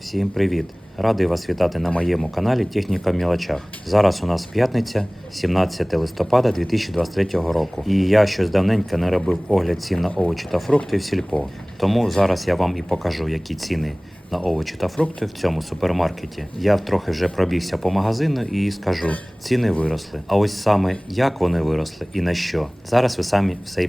Всім привіт! Радий вас вітати на моєму каналі Техніка в мілочах. Зараз у нас п'ятниця, 17 листопада 2023 року. І я щось давненько не робив огляд цін на овочі та фрукти в сільпо. Тому зараз я вам і покажу, які ціни на овочі та фрукти в цьому супермаркеті. Я трохи вже пробігся по магазину і скажу, ціни виросли. А ось саме як вони виросли і на що. Зараз ви самі все і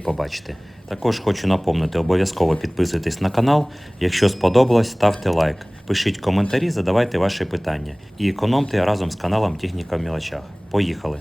побачите. Також хочу напомнити, обов'язково підписуйтесь на канал. Якщо сподобалось, ставте лайк. Пишіть коментарі, задавайте ваші питання і економте разом з каналом Техніка в мілочах. Поїхали!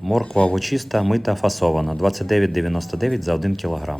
Морква овочиста, мита фасована 29,99 за 1 кг.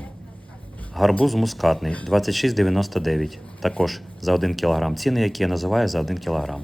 Гарбуз мускатний 26,99 також за 1 кг. Ціни, які я називаю за 1 кг.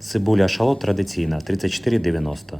Цибуля шалот традиційна 34,90.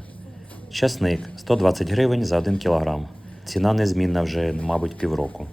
Часник 120 гривень за 1 кг. Ціна незмінна вже, мабуть, півроку.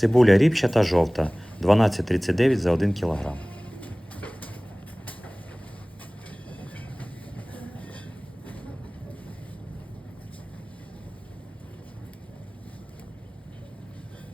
Цибуля ріпчата жовта 12,39 за 1 кг.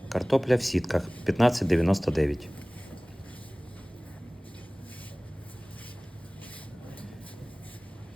Картопля в сітках 15,99.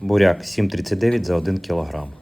Буряк 7,39 за 1 кг.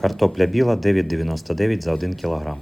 Картопля біла 9,99 за 1 кг.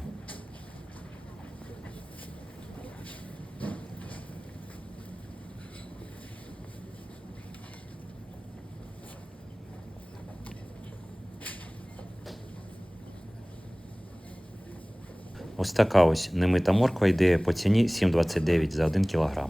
Ось така ось немита морква йде по ціні 7,29 за 1 кг.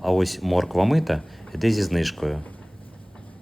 А ось морква мита йде зі знижкою.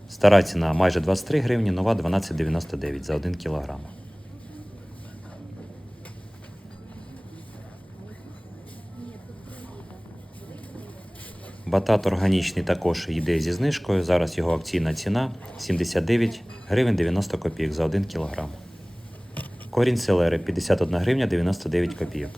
Стара ціна майже 23 гривні, нова 12,99 за 1 кг. Батат органічний також йде зі знижкою. Зараз його акційна ціна 79 гривень 90 копійок за 1 кг. Корінь селери 51 гривня 99 копійок.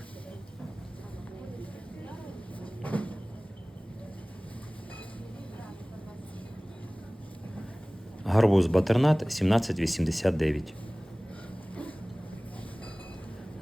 Гарбуз батернат 17,89.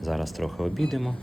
Зараз трохи обійдемо.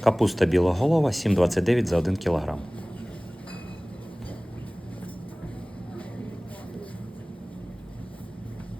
Капуста білоголова 7,29 за 1 кг.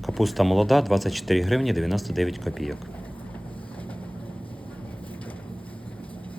Капуста молода 24 гривні 99 копійок.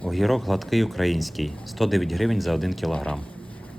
Огірок гладкий український 109 гривень за 1 кг.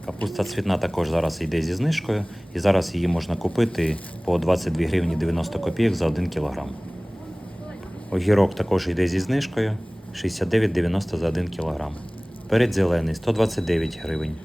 Капуста цвітна також зараз йде зі знижкою, і зараз її можна купити по 22 гривні 90 копійок за 1 кг. Огірок також йде зі знижкою 69,90 за 1 кг. Перець зелений 129 гривень.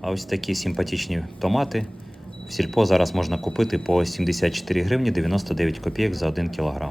А ось такі симпатичні томати в сільпо зараз можна купити по 74 гривні 99 копійок за 1 кг.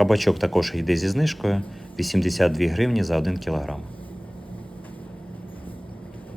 Кабачок також йде зі знижкою 82 гривні за 1 кг.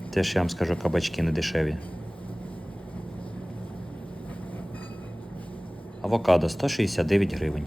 Теж я вам скажу, кабачки не дешеві. Авокадо 169 гривень.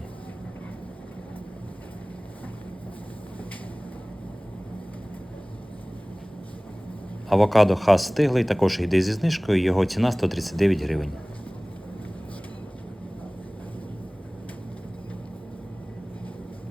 Авокадо хас стиглий також йде зі знижкою, його ціна 139 гривень.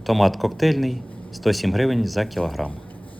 Томат коктейльний 107 гривень за кілограм.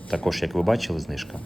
Також, як ви бачили, знижка.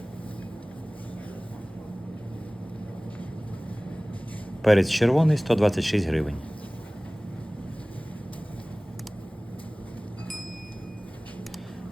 Перець червоний 126 гривень.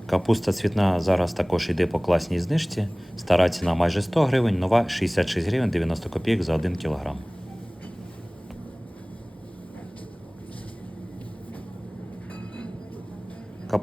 Капуста цвітна зараз також йде по класній знижці. Стара ціна майже 100 гривень, нова 66 гривень 90 копійок за 1 кілограм.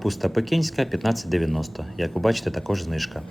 Капуста пекінська 15,90. Як ви бачите, також знижка.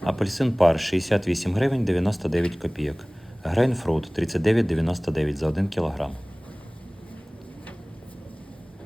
Апельсин пар 68 гривень 99 копійок. Грейнфрут 39,99 за 1 кілограм.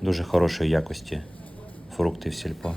Дуже хорошої якості фрукти в сільпо.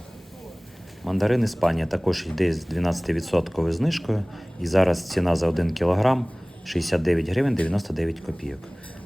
Мандарин Іспанія також йде з 12% знижкою. І зараз ціна за 1 кг 69 гривень 99 копійок.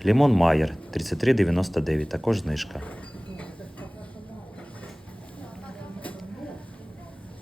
Лімон Майер 33,99, також знижка.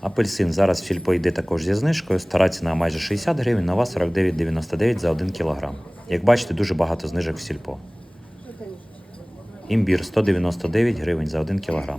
Апельсин зараз в сільпо йде також зі знижкою. Стара ціна майже 60 гривень, нова 49,99 за 1 кг. Як бачите, дуже багато знижок в сільпо. Імбір 199 гривень за 1 кг.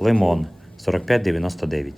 Лимон 45,99.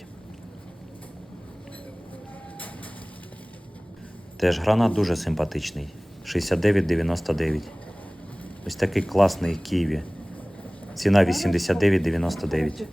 Теж гранат дуже симпатичний. 69,99. Ось такий класний ківі. Ціна 89,99.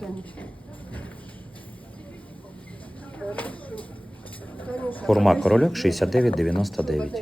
Хурма корольок 69,99.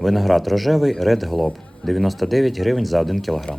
Виноград рожевий Red Globe 99 гривень за 1 кг.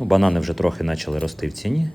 Ну, банани вже трохи почали рости в ціні.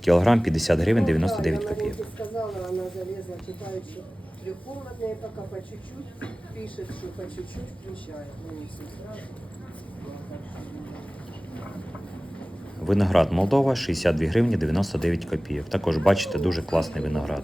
Кілограм 50 гривень 99 копійок. Она сказала, она залезла, читает, что трехкомнатные пока по чуть-чуть, пишет, что по чуть-чуть включает. Ну, не все сразу. Виноград Молдова 62 гривні 99 копійок. Також бачите, дуже класний виноград.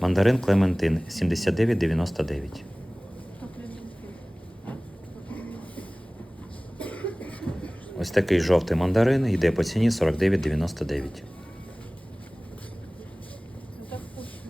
Мандарин Клементин 79,99. Ось такий жовтий мандарин йде по ціні 49,99.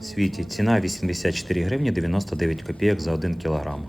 Світі ціна 84 гривні 99 копійок за 1 кілограм.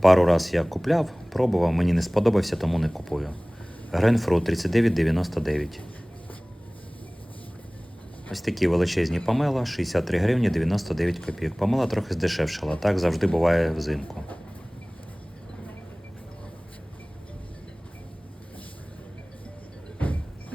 Пару раз я купляв, пробував, мені не сподобався, тому не купую. Грейнфрут 39,99. Ось такі величезні помела 63 гривні 99 копійок. Помела трохи здешевшала, так завжди буває взимку.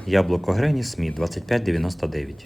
Яблуко Грені Сміт 25,99.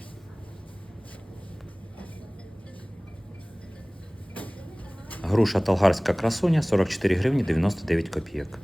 Груша Талгарська красуня 44 гривні 99 копійок.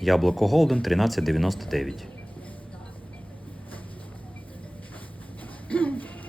Яблуко Голден 13,99.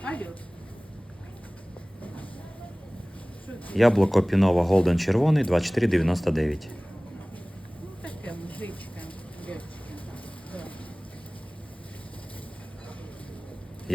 Алло. Що це? Яблуко Пінова Голден червоний 24,99.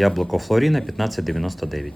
Яблуко Флоріна 15,99.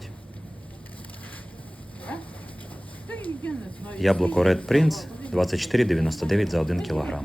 А? Та й я не знаю. Яблуко Red Prince 24,99 за 1 кг.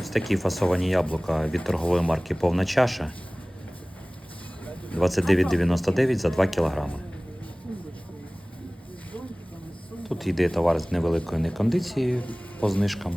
Ось такі фасовані яблука від торгової марки Повна чаша 29,99 за 2 кг. Тут йде товар з невеликою некондицією по знижкам.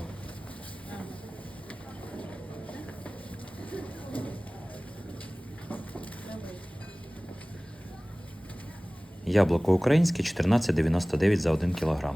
Яблуко українське 14,99 за 1 кг.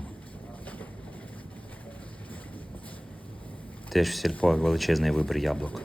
Теж в сільпо величезний вибір яблук.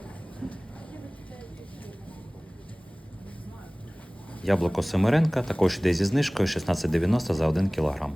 Яблуко Семеренка також йде зі знижкою 16,90 за 1 кг.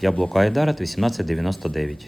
Яблуко Айдарет 18,99.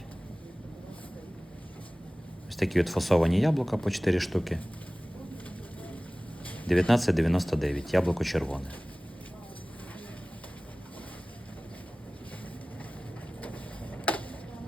Ось такі от фасовані яблука по 4 штуки. 19,99. Яблуко червоне.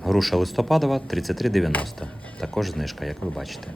Груша листопадова 33,90. Також знижка, як ви бачите.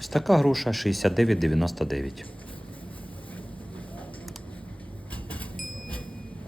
Ось така груша 69,99.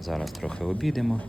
Зараз трохи обійдемо.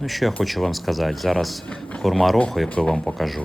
Ну, що я хочу вам сказати? Зараз хурма роху, яку я вам покажу,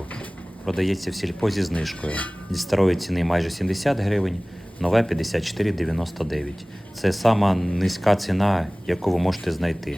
продається в сільпо зі знижкою. Зі старої ціни майже 70 гривень, нове 54,99. Це сама низька ціна, яку ви можете знайти.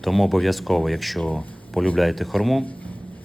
Тому обов'язково, якщо полюбляєте хурму,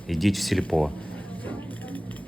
йдіть в сільпо.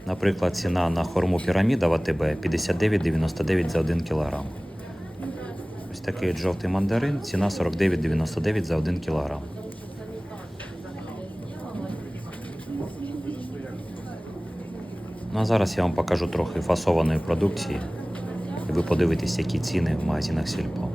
Наприклад, ціна на хорму піраміда в АТБ 59,99 за 1 кг. Ось такий жовтий мандарин, ціна 49,99 за 1 кг. Ну а зараз я вам покажу трохи фасованої продукції, і ви подивитесь, які ціни в магазинах Сільпо.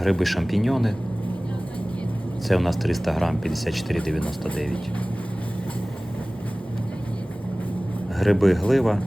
Гриби шампіньйони. Це у нас 300 грам 54,99. Гриби глива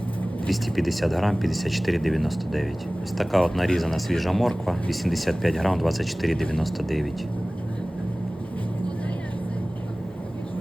250 грам 54,99. Ось така от нарізана свіжа морква 85 грам 24,99.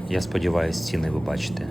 Я сподіваюся, ціни ви бачите.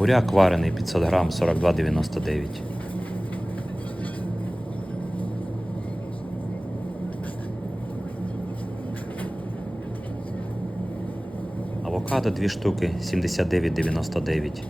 Буряк варений 500 грам 42,99. Авокадо 2 штуки 79,99.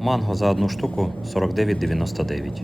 Манго за одну штуку 49,99.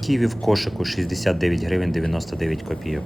Ківі в кошику 69 гривень 99 копійок.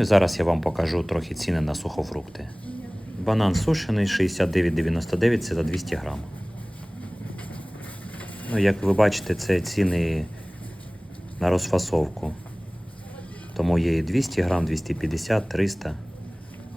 Ну і зараз я вам покажу трохи ціни на сухофрукти. Банан сушений 69,99 це за 200 грам. Ну, як ви бачите, це ціни на розфасовку. Тому є і 200 грам, 250, 300.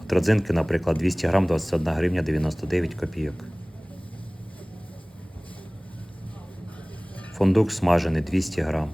От родзинки, наприклад, 200 грам 21 гривня 99 копійок. Фундук смажений 200 грам.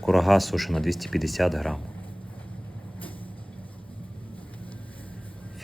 Курага сушена 250 грам.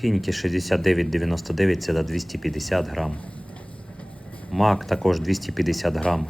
Фініки 69,99 це за 250 грам. Мак також 250 грам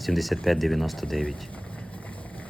75,99.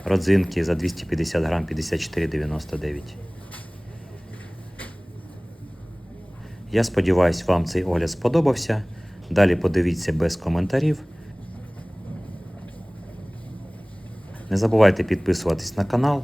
Родзинки за 250 грам 54,99. Я сподіваюсь, вам цей огляд сподобався. Далі подивіться без коментарів. Не забувайте підписуватись на канал.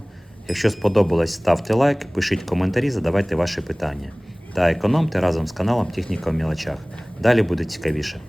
Якщо сподобалось, ставте лайк, пишіть коментарі, задавайте ваші питання. Та економте разом з каналом Техніка в мілочах. Далі буде цікавіше.